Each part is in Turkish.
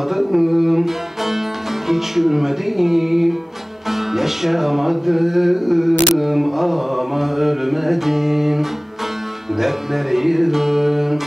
yaşamadım. Hiç gülmedim Yaşamadım. Ama ölmedim Dertleri yığın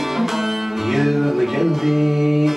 Yığın geldi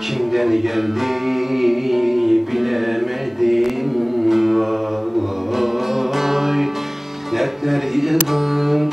Kimden geldi bilemedim. Vay Dertleri yığın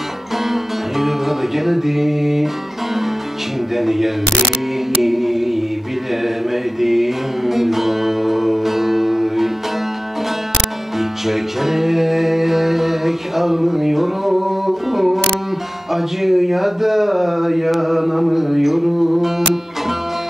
Yığın geldi Kimden geldi Vay İç çekerek ağlıyorum Acıya dayanamıyorum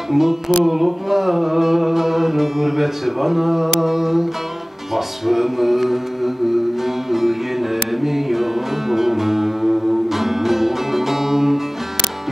Mutluluklar gurbet bana Vasfımı yenemiyorum.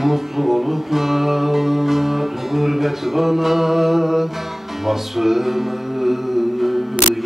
Mutluluklar gurbet bana Vasfımı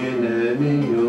yenemiyorum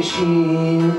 Çilek eşin,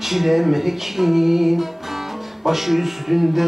çilem hekim Başı üstünde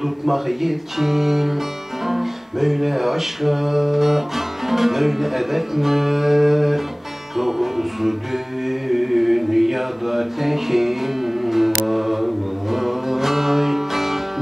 tutmak yetkin. Böyle aşka, böyle edep mi? Doğrusu dünyada tekim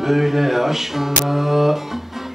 Böyle aşkla,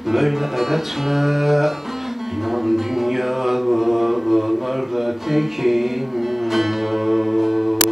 böyle edetme İnan dünyalarda tekim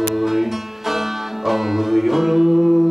vay Ağlıyorum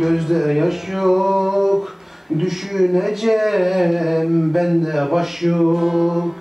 gözde yaş yok. Düşüneceğim bende baş yok.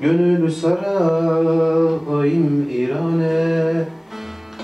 Gönül sarayım İrane.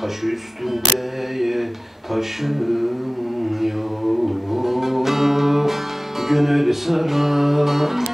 Taş üstünde taşım yok. Gönül sarayım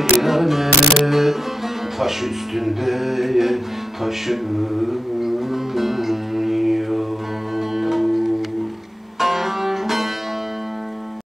İrane Taş üstünde taşım